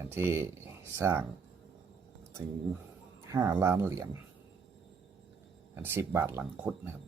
รียญที่สร้างถึงห้าล้านเหรียญอันสิบบาทหลังคุดนะครับ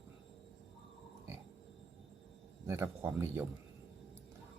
ได้รับความนิยม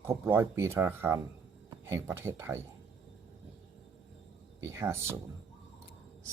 ครบร้อยปีธนาคารแห่งประเทศไทย ปีห้าศูนย์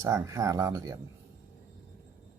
สร้างห้าล้านเหรียญ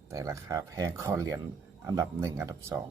แต่ราคาแพงกว่าเหรียญอันดับหนึ่งอันดับสอง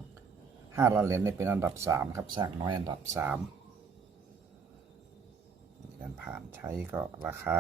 ห้าล้านเหรียญนี่เป็นอันดับสามครับ สร้างน้อยอันดับสามเหรียญผ่านใช้ก็ราคา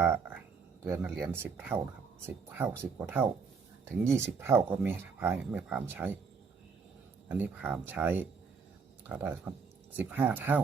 เกินเหรียญสิบเท่านะครับสิบเท่าสิบกว่าเท่า ถึงยี่สิบเท่าก็มีผ่านไม่ผ่านใช้ อันนี้ผ่านใช้ก็ได้สิบห้าเท่า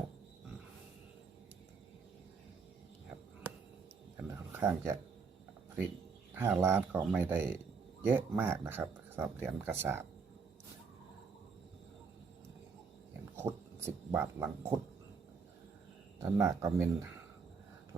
ครับอันนี้ค่อนข้างจะผลิตห้าล้านก็ไม่ได้เยอะมากนะครับสำหรับเหรียญกระสาบเหรียญคุดสิบบาทหลังคุดด้านหน้าก็เป็น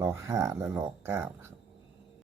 รอห้าและรอเก้านะครับ